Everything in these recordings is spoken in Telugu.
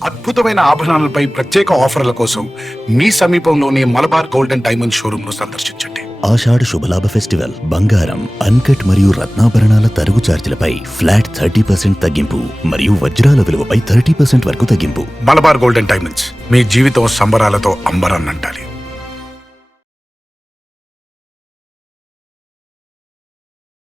అద్భుతమైన ఆభరణాలపై ప్రత్యేక ఆఫర్ల కోసం మీ సమీపంలోని మలబార్ గోల్డెన్ డైమండ్ షోరూమ్ను సందర్శించండి. ఆషాఢ శుభలాభ ఫెస్టివల్ బంగారం అన్కట్ మరియు రత్నాభరణాల తరుగు చార్జీలపై ఫ్లాట్ థర్టీ పర్సెంట్ తగ్గింపు మరియు వజ్రాల విలువపై థర్టీ పర్సెంట్ వరకు తగ్గింపు. మలబార్ గోల్డెన్ డైమండ్స్ మీ జీవితం సంబరాలతో అంబరాన్నంటాలి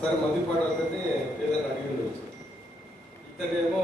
సరే మందిపాడు ఒకటి ఏదైనా అడిగి ఉండొచ్చు ఇతనేమో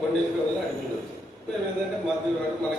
కొండెల్లి వల్ల అడిగి ఉండొచ్చు మేము ఏంటంటే మధ్యవాడు మన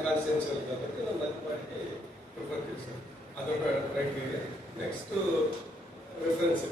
కాబట్టి కాబట్టి మేము మందిపాడికి ప్రిఫర్ చేశాను అదొక క్రైటీరియా నెక్స్ట్ రిఫరెన్స్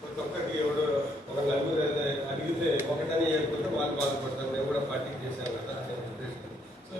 ప్రతి ఒక్కరికి ఎవడో ఒక నలుగురు అడిగితే ఒకటని లేకపోతే వాళ్ళు బాధపడతారు. నేను కూడా పార్టీకి చేశాను కదా అనే ఉద్దేశం. సో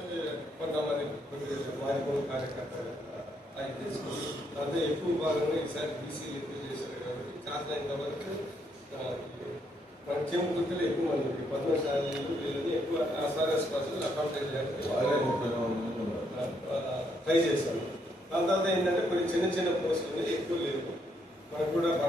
కొంతమంది కొన్ని మారిపోయిన కార్యకర్తలు అది తీసుకుని అదే ఎక్కువ భాగంగా ఈసారి బీసీలు ఎక్కువ చేశారు కాబట్టి చార్జ్ వరకు ఆ, గుర్తులు ఎక్కువ మంది. ఉంది. పద్నాలుగు వీళ్ళని ఎక్కువ ఆస్ఆర్ఎస్ పర్సన్ చేయాలి ట్రై చేశాను దాని తర్వాత ఏంటంటే కొన్ని చిన్న చిన్న పోస్టులు ఉన్నాయి, ఎక్కువ లేవు. మనకు కూడా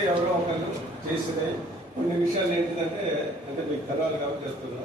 ఎవరో ఒకళ్ళు చేసినాయి కొన్ని విషయాలు ఏంటంటే అంటే మీకు తెలవాలి కాబట్టి చెప్తున్నా.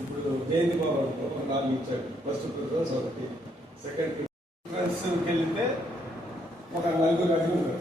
ఇప్పుడు జయంతి బాబు అనుకో ఒక నాలుగు ఇచ్చాడు. ఫస్ట్ ప్రిఫరెన్స్ ఒకటి. సెకండ్ ప్రిఫరెన్స్కి వెళ్తే ఒక నలుగురు అడిగి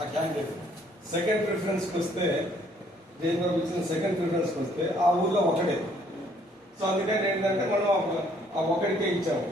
ఆ క్యాండిడేట్ సెకండ్ ప్రిఫరెన్స్కి వస్తే జయంతి బాబు ఇచ్చిన సెకండ్ ప్రిఫరెన్స్కి వస్తే ఆ ఊర్లో ఒకటే. సో అందుకని ఏంటంటే మనం ఒక- ఆ ఒకరికే ఇచ్చాము.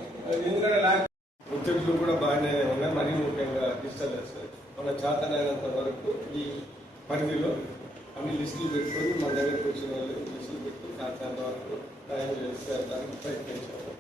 ఎందుకంటే ల్యాక్ ఉద్యోగులు కూడా బాగానే ఉన్నాయి. మరీ ముఖ్యంగా డిజిటల్ అసెట్. మన చేతనైనంత వరకు ఈ పరిధిలో అన్ని లిస్టులు పెట్టుకొని మన దగ్గరకు వచ్చిన వాళ్ళు లిస్టులు పెట్టుకుని చేతనంత వరకు టైం చేసేదానికి ప్రయత్నించాము.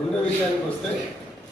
రెండో విషయానికి వస్తే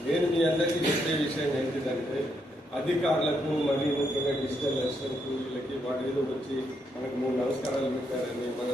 నేను మీ అందరికీ చెప్పే విషయం ఏంటిదంటే అధికారులకు మరీ ముఖ్యంగా డిజిటల్ అసిస్టెంట్ వీళ్ళకి వాటి మీద వచ్చి మనకు మూడు నమస్కారాలు పెట్టారని మన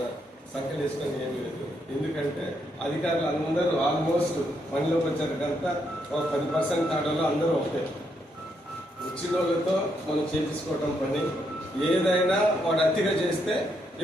సంఖ్యలు వేసుకొని ఏమీ లేదు. ఎందుకంటే అధికారులు అందరూ ఆల్మోస్ట్ పనిలోకి వచ్చారంతా ఒక పది పర్సెంట్ ఆటలో అందరూ ఒకటే. వచ్చిన వాళ్ళతో మనం చేపించుకోవటం పని. ఏదైనా వాడు అతిగా చేస్తే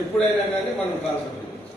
ఎప్పుడైనా కానీ మనం ట్రాన్స్ఫర్ చేయవచ్చు.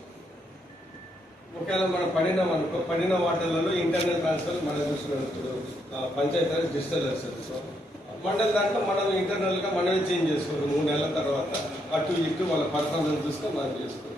ఒకవేళ మనం పడినాం అనుకో పడిన వాటర్లలో ఇంటర్నల్ ట్రాన్స్ఫర్ మన చూసుకున్నట్టు పంచాయతీ డిజిటల్ అసెట్స్ మండలి దాంట్లో మనం ఇంటర్నల్గా మండలి చేంజ్ చేసుకోవచ్చు మూడు నెలల తర్వాత. అటు ఇటు వాళ్ళ పర్ఫార్మెన్స్ చూస్తే మనం చేసుకోవచ్చు.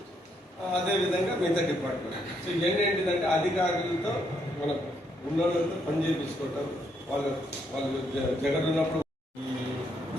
అదేవిధంగా మిగతా డిపార్ట్మెంట్ సో ఇవన్నీ ఏంటిదంటే అధికారులతో మనం ఉన్నోళ్ళతో పని చేయించుకోవటం వాళ్ళు వాళ్ళు జ- జగన్ ఉన్నప్పుడు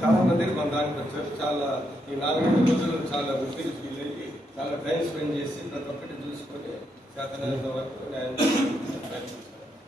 చాలా మంది మన దానికి వచ్చారు. చాలా ఈ నాలుగైదు రోజులు చాలా వృత్తికి ఫీల్ అయ్యి చాలా టైం స్పెండ్ చేసి ప్రతి ఒక్కటి చూసుకొని శాతం వరకు న్యాయం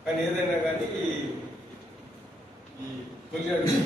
కానీ ఏదైనా కానీ తొలి అడుగు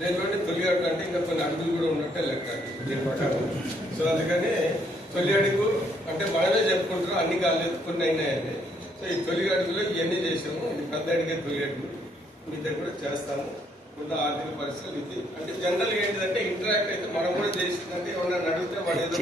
దేనికంటే తొలి అడుగు అంటే ఇంకా కొన్ని అడుగులు కూడా ఉన్నట్టే లెక్క. సో అందుకని తొలి అడుగు అంటే మనమే చెప్పుకుంటారు అన్ని కాలేదు కొన్ని అయినాయండి. సో ఈ తొలి అడుగులో ఇవన్నీ చేసాము. ఇది పెద్ద అడిగే తొలి అడుగు మీతో కూడా చేస్తాము. కొంత ఆర్థిక పరిస్థితులు ఇది. అంటే జనరల్ ఏంటిదంటే ఇంటరాక్ట్ అయితే మనం కూడా చేసిందంటే ఎవరైనా అడిగితే వాడు ఏదో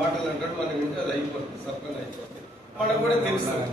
మాటలు అంటాడు మనం వింటే అది అయిపోతుంది సర్పంచ్ అయిపోతుంది. మనకు కూడా తెలుస్తుంది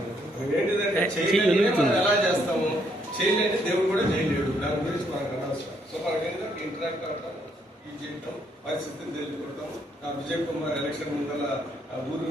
ఏంటిదంటే చేయలేని మనం ఎలా చేస్తాము? చేయలేని దేవుడు కూడా చేయలేడు దాని గురించి మనకు అనవసరం. సో మనకి ఏంటంటే ఇంటరాక్ట్ అవటం ఈ చేయటం పరిస్థితిని తెలుసుకోవటం ఆ విజయ్ కుమార్ ఎలక్షన్ ముందల ఊరు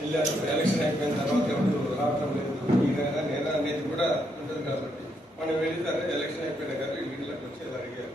వెళ్ళారు. ఎలక్షన్ అయిపోయిన తర్వాత ఎవరు రావటం లేదు. ఈయన నేనా అనేది కూడా ఉంటుంది కాబట్టి. మనం వెళ్తారు ఎలక్షన్ అయిపోయిన కదా వీళ్ళకి వచ్చేది అడిగారు.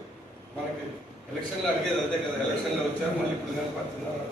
మనకి ఎలక్షన్లో అడిగేది అదే కదా. ఎలక్షన్లో వచ్చారు మళ్ళీ ఇప్పుడు కనపడుతున్నారు.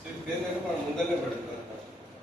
సో ఇది ఏంటంటే మనం ముందరనే పెడుతున్నాం.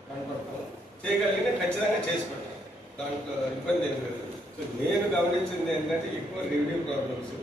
కనపడతాం. చేయగలిగిన ఖచ్చితంగా చేసి పెట్టాలి దాంట్లో ఇబ్బంది ఏం లేదు. సో నేను గమనించింది ఏంటంటే ఎక్కువ రెవెన్యూ ప్రాబ్లమ్స్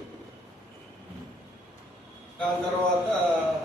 దాని తర్వాత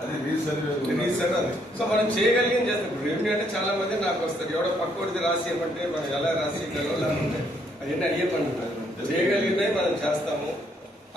అది రీసర్వే రీసెంట్ అది. సో మనం చేయగలిగింది చేస్తాం. రెవెన్యూ అంటే చాలా మంది నాకు వస్తారు. ఎవడో పక్కోడిది రాసి ఇవ్వమంటే మనం ఎలా రాసి ఇవ్వగలం లేకుంటే అవన్నీ అయ్యే పని ఉంటుంది చేయగలిగినవి మనం చేస్తాము.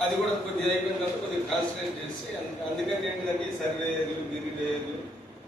అది కూడా కొద్దిగా అయిపోయిన తర్వాత కొద్దిగా కాన్సన్ట్రేట్ చేసి అంద- అందుకని ఏంటిదంటే సర్వేయర్లు గిరిలేయర్లు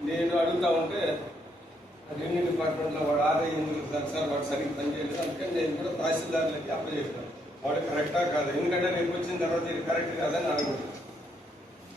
నేను అడుగుతా ఉంటే రెవెన్యూ డిపార్ట్మెంట్లో వాడు ఆర్ఐ ఎందుకు సార్? సార్ వాడు సరిగ్గా పనిచేయలేదు. అందుకని నేను కూడా తహసీల్దార్లకి అప్లై చేస్తాను వాడు కరెక్టా కాదు. ఎందుకంటే రేపు వచ్చిన తర్వాత ఇది కరెక్ట్ కాదని అనుకుంటున్నాను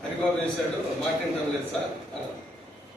హరిబాబు చేశాడు. మాట్లాడటం లేదు సార్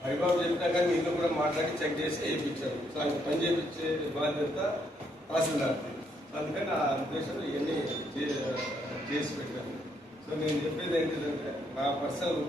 హరిబాబు చెప్పినా కానీ మీతో కూడా మాట్లాడి చెక్ చేసి వేయించాడు సో పని చేయించే బాధ్యత తహసీల్దార్ అందుకని ఆ ఉద్దేశంలో ఇవన్నీ చేసి పెట్టాను. సో నేను చెప్పేది ఏంటంటే నా పర్సనల్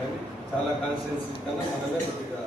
కానీ చాలా కాన్స్టిట్యున్సీ కన్నా మనమే కొద్దిగా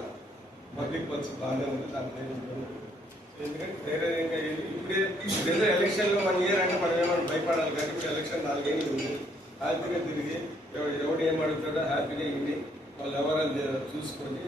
మళ్ళీ కొంచెం బాగానే ఉంది దాంట్లో ఏం ఎందుకంటే వేరే ఇంకా ఇప్పుడే ఏదో ఎలక్షన్లో వన్ ఇయర్ అంటే మనం ఏమైనా భయపడాలి కానీ ఇప్పుడు ఎలక్షన్ నాలుగేళ్ళు ఉంది. హ్యాపీగా తిరిగి ఎవడు ఏం అడుగుతాడో హ్యాపీగా ఇండి వాళ్ళు ఎవరని చూసుకొని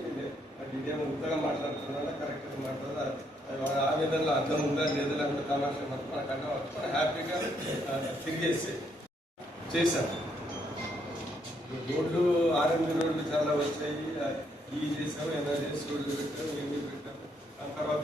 అది ఇదేమో ఉత్తగా మాట్లాడుతున్నారా? కరెక్ట్గా మాట్లాడారా? ఆ విధంగా అర్థం ఉందా లేదా లేకుంటే తమాషా మొత్తం మనకన్నా మనం హ్యాపీగా తిరిగేసి చేశాను రోడ్లు ఆర్ఎంపీ రోడ్లు చాలా వచ్చాయి. ఈ చేసాము ఎన్ఆర్జీఎస్ రోడ్లు పెట్టాము ఇవన్నీ పెట్టాము. ఆ తర్వాత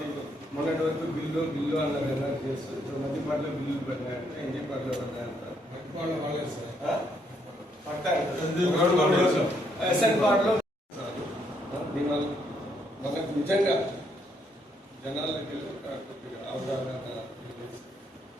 మొన్నటి వరకు బిల్లు బిల్లు అన్నారు ఎన్ఆర్జీఎస్ ఇప్పుడు మధ్యపాటిలో బిల్లులు పడినాయంట ఇంటిపాటిలో పడినాయంట మధ్యపాటిలో పడలేదు సార్. పట్టాను ఎస్ఎన్ పార్ట్లో దీనివల్ల మనకు నిజంగా జనాలకి కొద్దిగా అవగాహన చేసి-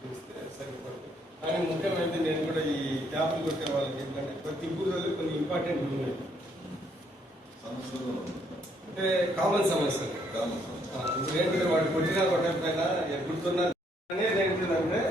చేస్తే సరిపడుతుంది కానీ ముఖ్యమైనది నేను కూడా ఈ క్యాబ్లు కొట్టే వాళ్ళకి ఏంటంటే ప్రతి ఊళ్ళో కొన్ని ఇంపార్టెంట్ ఉన్నాయి. అంటే కామన్ సమస్య. ఆ, ఇప్పుడు ఏంటంటే వాడు కొట్టినా కొట్టకపోయినా గుర్తున్నానే ఏంటిదంటే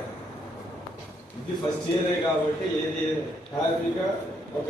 ఇది ఫస్ట్ ఇయరే కాబట్టి ఏది హ్యాపీగా ఒక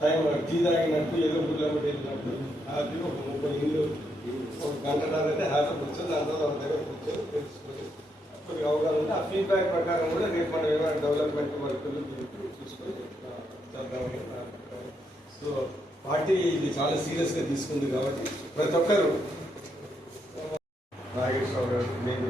టైం టీ తాగినట్టు ఏదో గుడ్లో పెట్టినట్టు హ్యాపీగా ఒక ముప్పై ఇల్లు ఒక గంట అయితే హ్యాపీ కూర్చొని దాంతో వాళ్ళ దగ్గర కూర్చొని తెలుసుకొని కొద్దిగా అవగాహన ఉంటే ఆ ఫీడ్బ్యాక్ ప్రకారం కూడా రేపు మనం ఏమైనా డెవలప్మెంట్ వర్కులు చూసుకొని సో పార్టీ ఇది చాలా సీరియస్గా తీసుకుంది కాబట్టి ప్రతి ఒక్కరు నాగేశ్వరరావు గారు నేను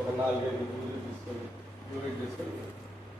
ఒక నాలుగైదు ఇల్లు తీసుకొని ఇంప్లిమెంట్ చేసుకొని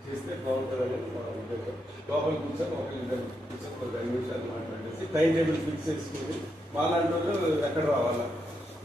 చేస్తే బాగుంటుందని మా ఉద్దేశం. లోపల కూర్చొని ఒక ఇద్దరు కూర్చొని ఒక ఐదు నిమిషాలు మాట్లాడేసి టైం టేబుల్ ఫిక్స్ చేసుకుని మాలాంటి వాళ్ళు ఎక్కడ రావాలా?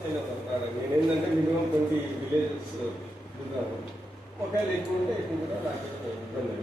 నేను. నేనేంటంటే మినిమం ట్వంటీ విలేజెస్ ఉన్నాను ఒకవేళ ఎక్కువ ఉంటే ఎక్కువ కూడా నాకు ఇబ్బంది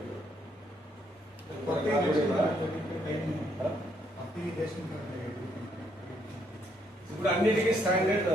ఇప్పుడు అన్నిటికీ స్టాండర్డ్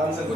ఆన్సర్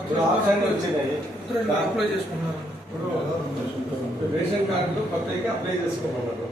ఇప్పుడు ఆప్షన్ వచ్చినాయి. అప్లై చేసుకున్నారు. ఇప్పుడు రేషన్ కార్డులు కొత్తగా అప్లై చేసుకోమన్నారు.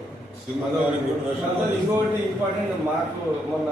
Card card. ఇంకొకటి ఇంపార్టెంట్ మాకు మొన్న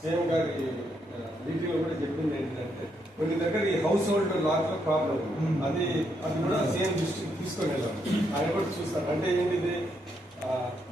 సీఎం గారి మీటింగ్ కూడా చెప్పింది ఏంటంటే కొన్ని దగ్గర ఈ హౌస్ హోల్డ్ లాక్లో ప్రాబ్లం అది అది కూడా సీఎం దృష్టికి తీసుకొని వెళ్ళాం ఆయన కూడా చూస్తాను అంటే ఏంటిది?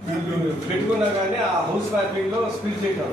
వీళ్ళు పెట్టుకున్నా కానీ ఆ హౌస్ మ్యాపింగ్లో స్పీడ్ చేయటం.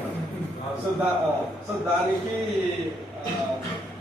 సో దా సో దానికి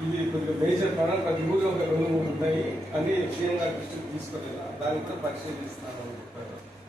ఇది కొంచెం మేజర్ ప్రాబ్లం ప్రతి ఊళ్ళో ఒక రెండు మూడు ఉన్నాయి. అని సీఎం గారి దృష్టికి తీసుకోలేదు? దానికి కూడా పరిశీలిస్తాను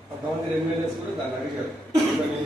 కొంతమంది ఎమ్మెల్యేస్ కూడా దాన్ని అడిగారు. కానీ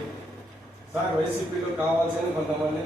సార్ వైసీపీలో కావాల్సిన కొంతమంది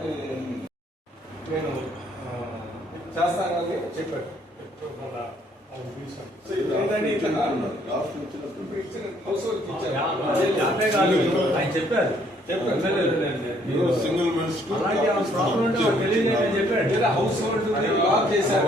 నేను చేస్తానని చెప్పాడు మన ఆయన హౌస్ చెప్పారు. సింగిల్ అని హౌస్ హోల్డ్ లాక్ చేశారు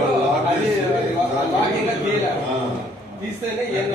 తీస్తేనే ఏం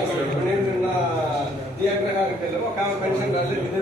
నేను నిన్న దియాగ్రహానికి వెళ్ళాము ఒక ఆమె పెన్షన్ రాలేదు ఇదే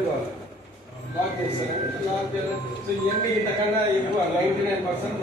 లాక్ చేశారు లాక్ చేయాలి సో ఇవన్నీ ఇంతకన్నా ఎక్కువ నైన్టీ నైన్ పర్సెంట్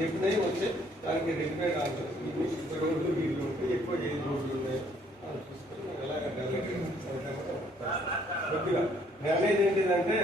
చెప్పినవి వచ్చి దానికి రెగ్యులేట్ అవుతుంది ఇప్పుడు రోడ్లు వీళ్ళు ఉంటే ఎక్కువ ఏ రోడ్లు ఉన్నాయి అని చూసుకొని మనం ఎలాగ డెవలప్ కొద్దిగా నేను అనేది ఏంటిదంటే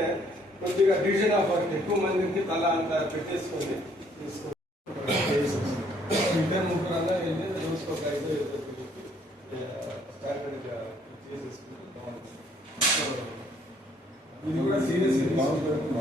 కొద్దిగా డివిజన్ ఆఫ్ వర్క్ ఎక్కువ మందికి తల అంత పెట్టేసుకొని తీసుకొని ఇద్దరు ముగ్గురు అన్నా వెళ్ళి రోజుకు ఒక ఐదు ఐదు స్టాండర్డ్గా చేసేసుకుంటే బాగుంటుంది సో, ఇది కూడా సీరియస్ గవర్నమెంట్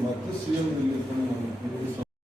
మధ్య సీఎం రిలీఫ్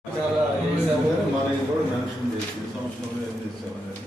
చాలా చేశాము. మనకి కూడా మెన్షన్ చేసి ఈ సంవత్సరంలో ఏం చేసామనేది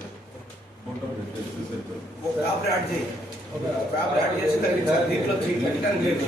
ఫోటో పెట్టేసి సరిపోయింది. పేపర్ యాడ్ చేయి. పేపర్ యాడ్ చేసి తగ్గించాలి దీంట్లో లేదు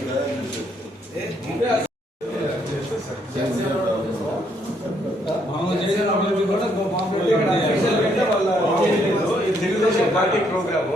తెలుగుదేశం పార్టీ ప్రోగ్రాము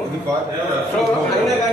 అయినా